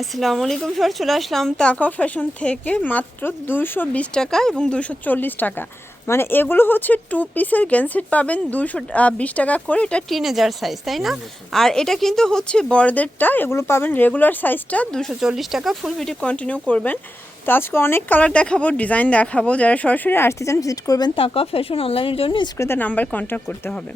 আসসালামু আলাইকুম স্যার চলে আসলাম তাকা ফ্যাশন থেকে মাত্র দুশো বিশ টাকা এবং দুশো চল্লিশ টাকা। মানে এগুলো হচ্ছে টু পিসের গেনসেট পাবেন দুশো বিশ টাকা করে এটা টিনেজার সাইজ তাই না? আর এটা কিন্তু হচ্ছে বড়দেরটা এগুলো পাবেন রেগুলার সাইজটা দুশো চল্লিশ টাকা ফুল ভিডিও কন্টিনিউ করবেন। তো আজকে অনেক কালার দেখাবো ডিজাইন দেখাবো যারা সরাসরি আসতে চান ভিজিট করবেন তাকা ফ্যাশন অনলাইনের জন্য স্ক্রিনে নাম্বার কন্ট্যাক্ট করতে হবে।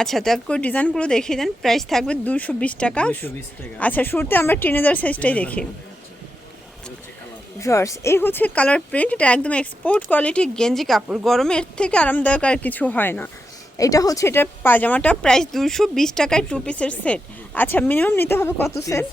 আচ্ছা তো এক করে ডিজাইনগুলো দেখিয়ে দেন। প্রাইস থাকবে দুশো বিশ টাকা। 220 টাকা। আচ্ছা শুরুতে আমরা টিনেজার সাইজটাই দেখি। জর্স এই হচ্ছে কালার প্রিন্ট এটা একদম এক্সপোর্ট কোয়ালিটি গেঞ্জি কাপড়। গরমের থেকে আরামদায়ক আর কিছু হয় না। এটা হচ্ছে এটা পাজামাটা প্রাইস দুশো বিশ টাকায় টু পিসের সেট আচ্ছা মিনিমাম নিতে হবে কত সেট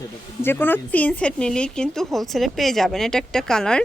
যে কোনো তিন সেট নিলেই কিন্তু হোলসেলে পেয়ে যাবেন। এটা একটা কালার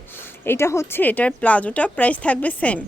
এটা হচ্ছে এটার প্লাজোটা প্রাইস থাকবে সেম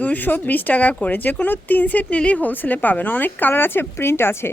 দুশো বিশ টাকা করে। যে কোনো তিন সেট নিলেই হোলসেলে পাবেন। অনেক কালার আছে প্রিন্ট আছে।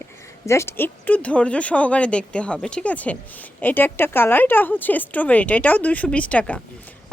জাস্ট একটু ধৈর্য সহকারে দেখতে হবে ঠিক আছে? এটা একটা কালার এটা হচ্ছে স্ট্রবেরিটা এটাও দুশো বিশ টাকা।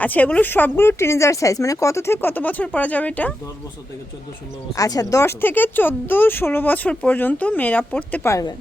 আচ্ছা এগুলো সবগুলো টিনেজার সাইজ মানে কত থেকে কত বছর পরা যাবে এটা? 10 বছর থেকে 14 16 বছর আচ্ছা দশ থেকে চোদ্দ ষোলো বছর পর্যন্ত মেয়েরা পড়তে পারবেন।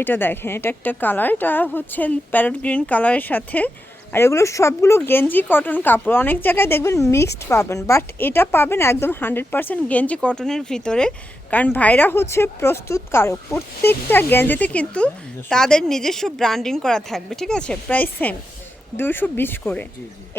এটা দেখেন এটা একটা কালার এটা হচ্ছে প্যারট গ্রিন কালারের সাথে আর এগুলো সবগুলো গেঞ্জি কটন কাপড়। অনেক জায়গায় দেখবেন মিক্সড পাবেন বাট এটা পাবেন একদম হান্ড্রেড পার্সেন্ট গেঞ্জি কটনের ভিতরে। কারণ ভাইরা হচ্ছে প্রস্তুতকারক প্রত্যেকটা গেঞ্জিতে কিন্তু তাদের নিজস্ব ব্র্যান্ডিং করা থাকবে ঠিক আছে? প্রাইস সেম দুশো বিশ করে।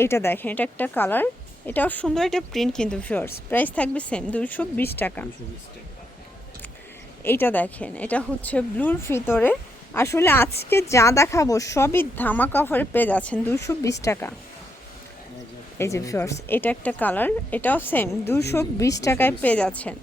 এইটা দেখেন এটা একটা কালার এটাও সুন্দর একটা প্রিন্ট কিন্তু ফিওর্স প্রাইস থাকবে সেম দুশো বিশ টাকা। 220 টাকা। এইটা দেখেন এটা হচ্ছে ব্লুর ভিতরে। আসলে আজকে যা দেখাবো সবই ধামাকা অফারে পেয়ে যাচ্ছেন দুশো বিশ টাকা। এই যে ফিওর্স এটা একটা কালার এটাও সেম দুশো বিশ টাকায় পেয়ে যাচ্ছেন।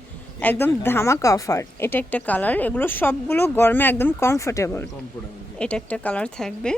একদম ধামাকা অফার এটা একটা কালার এগুলো সবগুলো গরমে একদম কমফোর্টেবল কমফোর্টেবল এটা একটা কালার থাকবে।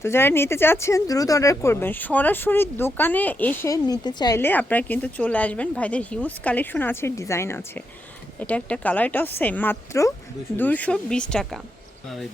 তো যারা নিতে চাচ্ছেন দ্রুত অর্ডার করবেন। সরাসরি দোকানে এসে নিতে চাইলে আপনারা কিন্তু চলে আসবেন। ভাইদের হিউজ কালেকশন আছে ডিজাইন আছে। এটা একটা কালার এটাও সেম মাত্র দুশো বিশ টাকা। এই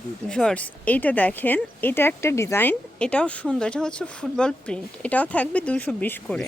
এইটা দেখেন এটা একটা ডিজাইন এটাও সুন্দর এটা হচ্ছে ফুটবল প্রিন্ট এটাও থাকবে দুশো বিশ করে।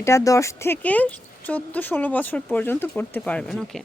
এটা দশ থেকে চোদ্দ ষোলো বছর পর্যন্ত পড়তে পারবেন ওকে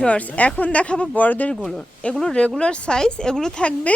জর্জ এখন দেখাবো বড়দের। গুলো এগুলো রেগুলার সাইজ এগুলো থাকবে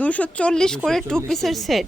দুশো চল্লিশ করে টু পিসের সেট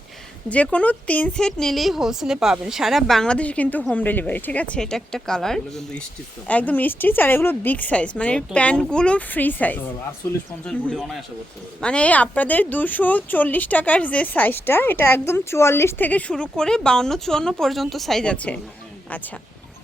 যে কোনো তিন সেট নিলেই হোলসেলে পাবেন। সারা বাংলাদেশে কিন্তু হোম ডেলিভারি ঠিক আছে? এটা একটা কালার তো একদম স্টিচ আর এগুলো বিগ সাইজ মানে প্যান্টগুলো ফ্রি সাইজ 48 50 বুড়ি অনায়াসে করতে পারবে। মানে আপনাদের দুশো চল্লিশ টাকার যে সাইজটা এটা একদম চুয়াল্লিশ থেকে শুরু করে বাউন্ন চুয়ান্ন পর্যন্ত সাইজ আছে। আচ্ছা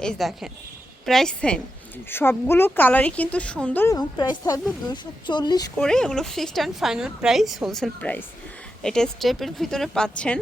এই দেখেন প্রাইস সেম সবগুলো কালারই কিন্তু সুন্দর এবং প্রাইস থাকবে দুশো চল্লিশ করে। এগুলো fixed and final price wholesale price এটা স্টেপের ভিতরে পাচ্ছেন।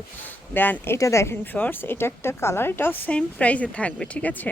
দেন এটা দেখেন শর্টস এটা একটা কালার এটাও সেম প্রাইসে থাকবে ঠিক আছে?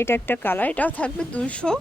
এটা একটা কালার এটাও থাকবে 40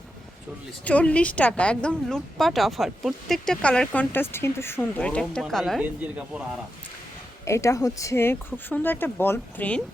চল্লিশ টাকা একদম লুটপাট অফার প্রত্যেকটা কালার কন্ট্রাস্ট কিন্তু সুন্দর এটা একটা কালার এটা হচ্ছে খুব সুন্দর একটা বল প্রিন্ট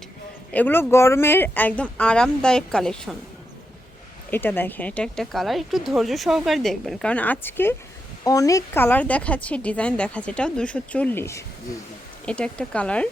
এগুলো গরমের একদম আরামদায়ক কালেকশন এটা দেখেন এটা একটা কালার একটু ধৈর্য সহকারে দেখবেন কারণ আজকে অনেক কালার দেখাচ্ছে ডিজাইন দেখাচ্ছে। এটাও দুশো চল্লিশ। এটা একটা কালার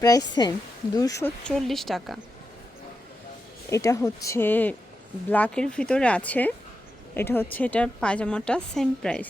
প্রাইস সেম দুশো চল্লিশ টাকা। এটা হচ্ছে ব্ল্যাকের ভিতরে আছে। এটা হচ্ছে এটার পায়জামাটা সেম প্রাইস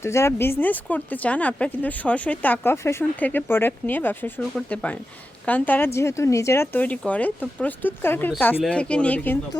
তো যারা বিজনেস করতে চান আপনারা কিন্তু সরাসরি তাকা ফ্যাশন থেকে প্রোডাক্ট নিয়ে ব্যবসা শুরু করতে পারেন। কারণ তারা যেহেতু নিজেরা তৈরি করে তো প্রস্তুতকারকের কাছ থেকে নিয়ে কিন্তু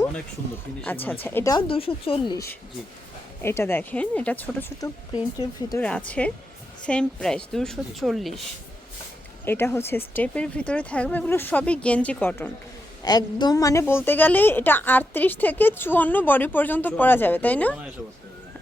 আচ্ছা আচ্ছা এটাও দুশো চল্লিশ। এটা দেখেন এটা ছোট ছোট প্রিন্টের ভিতরে আছে সেম প্রাইস দুশো চল্লিশ। এটা হচ্ছে স্টেপের ভিতরে থাকবে এগুলো সবই গেঞ্জি কটন একদম মানে বলতে গেলে এটা আটত্রিশ থেকে চুয়ান্ন বডি পর্যন্ত পরা যাবে তাই না?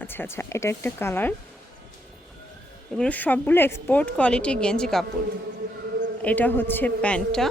আচ্ছা আচ্ছা এটা একটা কালার এগুলো সবগুলো এক্সপোর্ট কোয়ালিটির গেঞ্জি কাপড়। এটা হচ্ছে প্যান্টটা।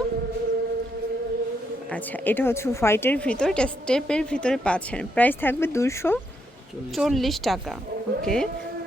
আচ্ছা এটা হচ্ছে হোয়াইটের ভিতর এটা স্টেপের ভিতরে পাচ্ছেন। প্রাইস থাকবে দুশো চল্লিশ। টাকা। ওকে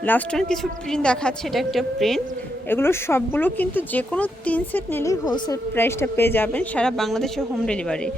লাস্ট ওয়ান কিছু প্রিন্ট দেখাচ্ছে এটা একটা প্রিন্ট। এগুলো সবগুলো কিন্তু যে কোনো তিন সেট নিলেই হোলসেল প্রাইসটা পেয়ে যাবেন সারা বাংলাদেশে হোম ডেলিভারি।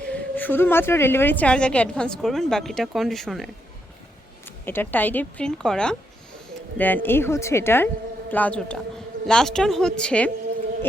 শুধুমাত্র ডেলিভারি চার্জ আগে অ্যাডভান্স করবেন বাকিটা কন্ডিশনের। এটা টাইডে প্রিন্ট করা। দেন এই হচ্ছে এটার প্লাজোটা। লাস্ট ওয়ান হচ্ছে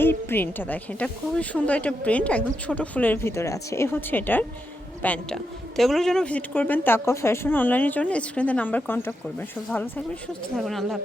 এই প্রিন্টটা দেখেন, এটা খুবই সুন্দর একটা প্রিন্ট একদম ছোট ফুলের ভিতরে আছে। এ হচ্ছে এটার প্যান্টটা তো এগুলোর জন্য ভিজিট করবেন তাকো ফ্যাশন অনলাইনের জন্য স্ক্রিনে নাম্বার কন্ট্যাক্ট করবেন। সব ভালো থাকবেন, সুস্থ থাকবেন, আল্লাহ।